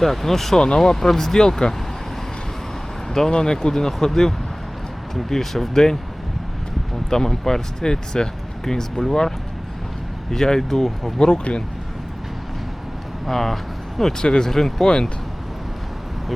Так, ну що, нова пробзділка. Давно нікуди не ходив, тим більше в день. Вон там Empire State, це Queens Бульвар. Я йду в Бруклін. А, ну, через Грінпойнт,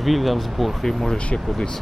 Вільямсбург і може ще кудись.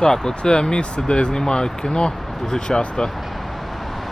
Так, оце місце, де знімають кіно дуже часто.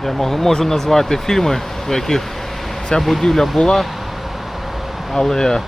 Я можу, назвати фільми, у яких ця будівля була, але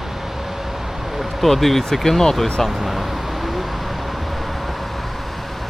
хто дивиться кіно, той сам знає.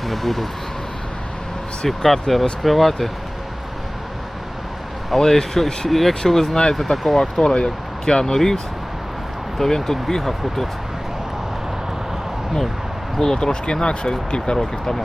Не буду всі карти розкривати. Але якщо, якщо ви знаєте такого актора, як Кіану Рівз, то він тут бігав отут. Ну, було трошки інакше кілька років тому.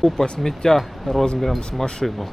Купа сміття розміром з машину.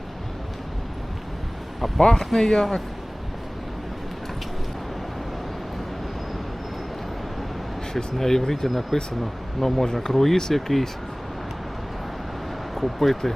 А пахне як. Щось на євриті написано, ну можна круїз якийсь купити.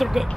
கொடுத்துருக்கு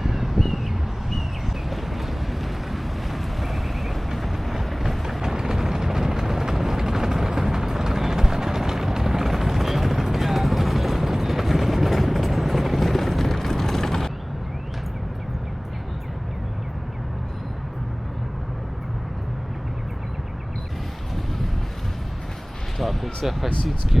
Оце хасідські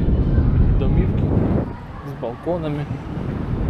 домівки з балконами.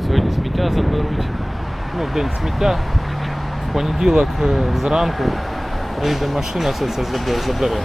Сьогодні сміття заберуть. Ну, день сміття. В понеділок е, зранку приїде машина, все це забере.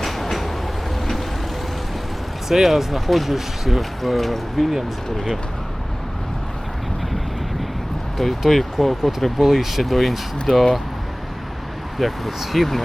Це я знаходжусь в е, Вільямсбургі. Той, той ко- котрий ближче до інш... до як це, східне.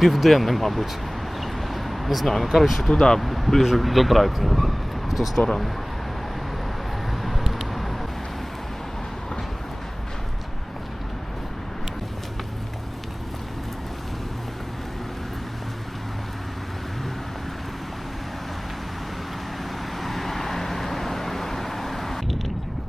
Південне, мабуть. Не знаю, ну коротше туди, ближе до Брайтона, в ту сторону.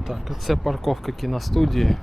Так, а це парковка кіностудії.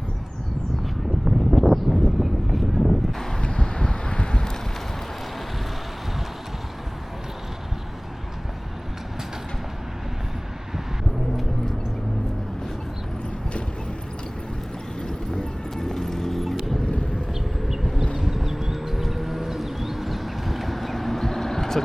Це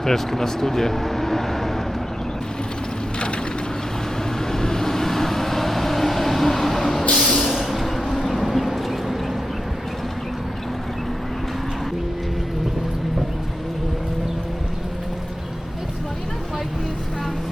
like these fast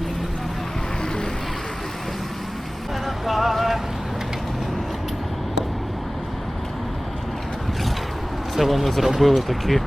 Це вони зробили такі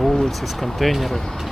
вулиці з контейнерів.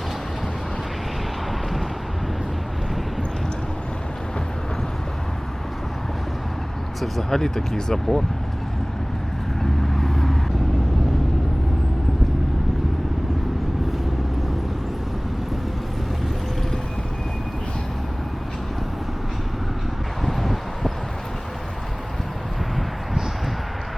Взагалі такий забор.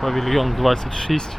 Павільйон 26.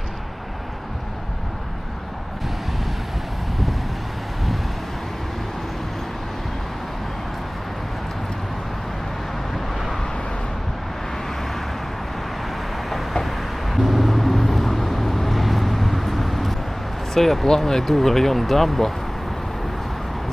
це я плавно йду в район Дамбо.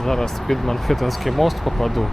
Зараз під Манхеттенський мост попаду.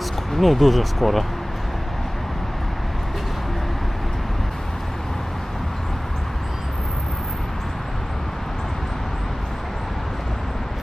Ск... Ну дуже скоро.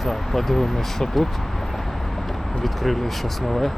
Так, подивимось, що тут. Відкрили щось нове.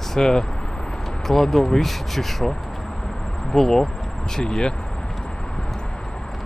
Це кладовище чи що? Було чи є.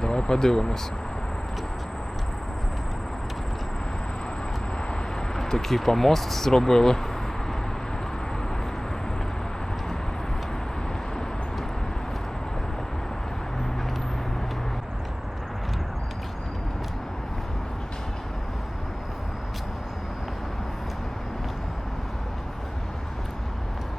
Давай подивимось. Такий помост зробили.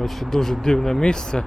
Коротше, дуже дивне місце.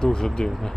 Дуже дивне.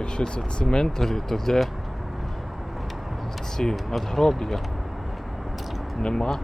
Якщо це цементарі, то де ці надгроб'я нема.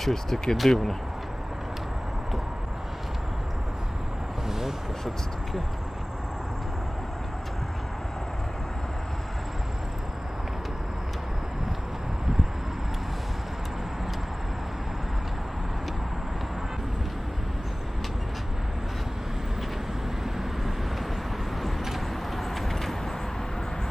Щось таке дивне. Що це таке?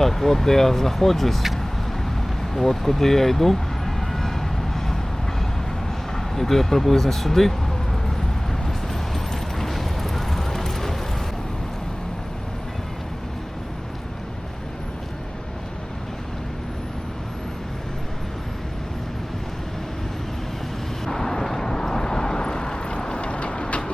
Так, от де я знаходжусь, от куди я йду. Йду я приблизно сюди.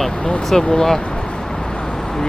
Так, ну це була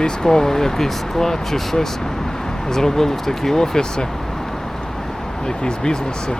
військовий якийсь склад чи щось. Зробили в такі офіси, якісь бізнеси.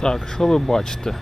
Так, що ви бачите?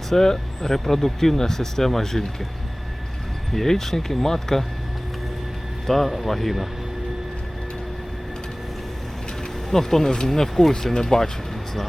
Це репродуктивна система жінки. Яєчники, матка та вагіна. Ну, хто не, не в курсі, не бачив, не знаю.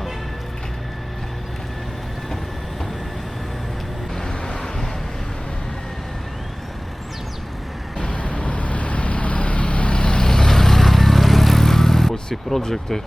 Ось ці проджекти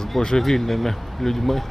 з божевільними людьми.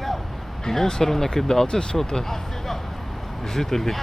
Мусор накидав, це що то жителі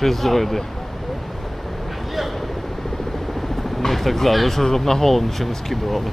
шизоїди. У них так завжди, щоб на голову нічого не скидували.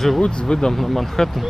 Живуть з видом на Манхеттен.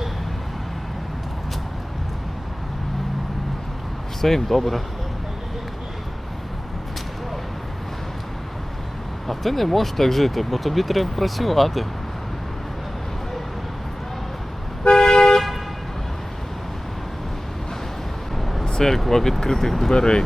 Все їм добре. А ти не можеш так жити, бо тобі треба працювати. Церква відкритих дверей.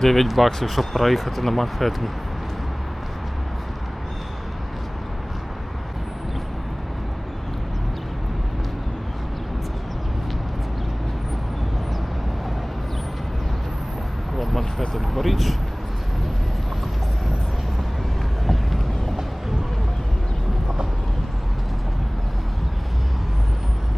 9 баксів, щоб проїхати на Манхеттен. Манхеттен Бридж.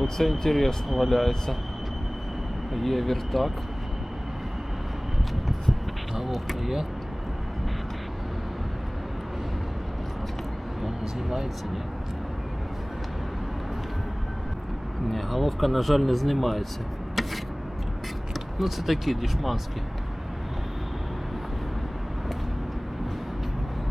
оце інтересно валяється. Є віртак. Головка є. Вона знімається, ні? Ні, головка, на жаль, не знімається. Ну це такі дішманські.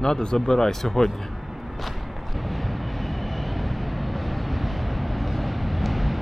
Надо, забирай сьогодні.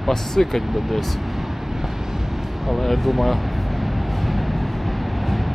Посикать би десь. Але я думаю,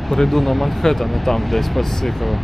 прийду на Манхеттен і там десь посикаю.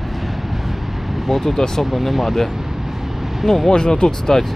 Бо тут особо нема де. Ну, можна тут стати.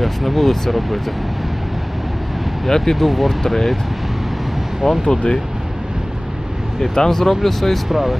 Я ж не буду це робити. Я піду в World Trade. Вон туди. І там зроблю свої справи.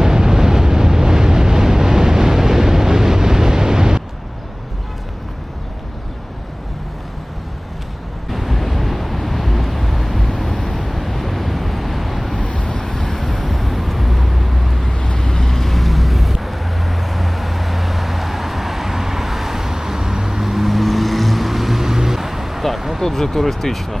Вже туристична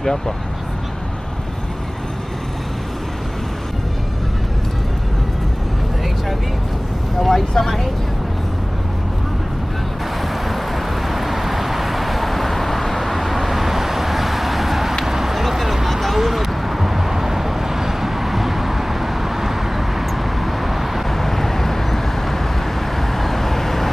шляпа. Давай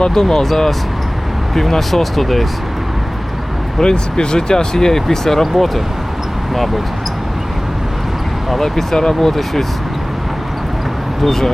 подумав, зараз пів на шосту десь. В принципі, життя ж є і після роботи, мабуть. Але після роботи щось дуже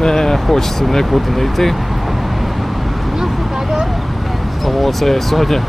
не хочеться нікуди не йти. Тому оце я сьогодні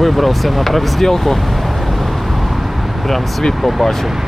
вибрався на правзділку. Прям світ побачив.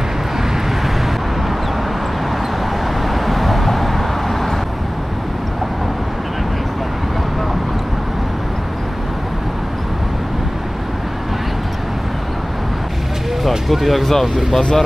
тут як завжди базар.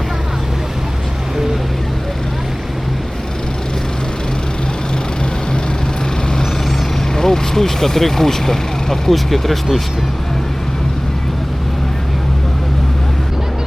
Руб штучка, три кучка, а в кучці три штучки.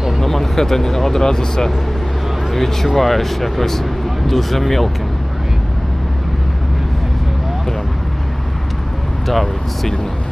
От, на Манхеттені одразу все відчуваєш якось дуже мелким. Прям давить сильно.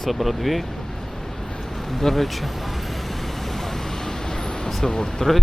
Оце Бродвей, до речі. Це Trade.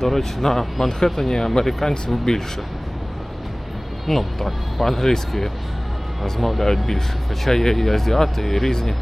До речі, на Манхеттені американців більше. Ну так, по-англійськи розмовляють більше. Хоча є і азіати, і різні.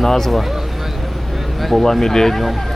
Назва була Millennium.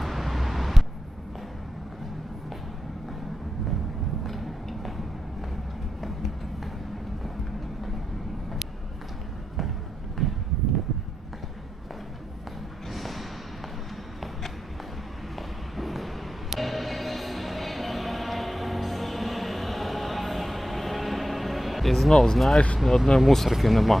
Знов, знаєш, ні одної мусорки нема.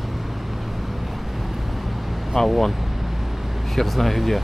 А вон. Хер знає де.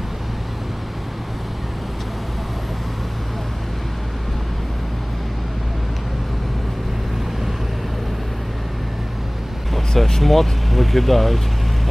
Оце шмот викидають.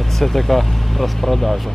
А це така розпродажа.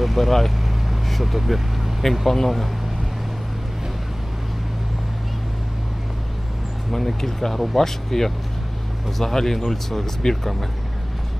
Вибирай, що тобі імпонує. Мене кілька рубашок є. Взагалі нуль цілих збірками.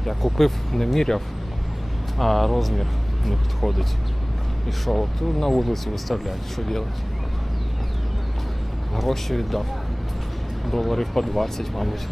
Я купив, не міряв, а розмір не підходить. І що, тут на вулиці виставляють, що робити? Гроші віддав. Доларів по 20, мабуть.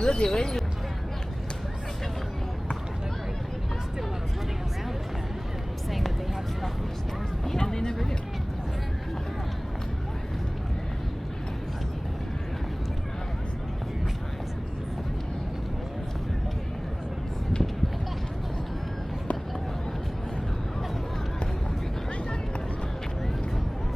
十几块。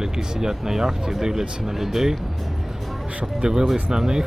Які сидять на яхті, дивляться на людей, щоб дивились на них,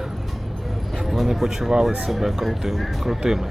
щоб вони почували себе крути, крутими.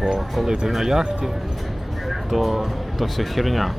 Бо коли ти на яхті, то, то все херня.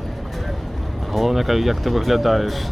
Головне, як ти виглядаєш е,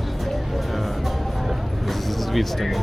з відстані.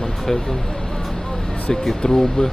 Манхеттен, всякі труби,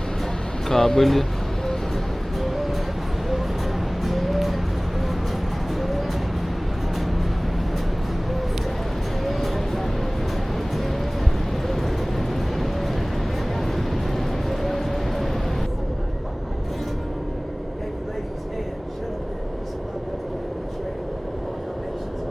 кабелі.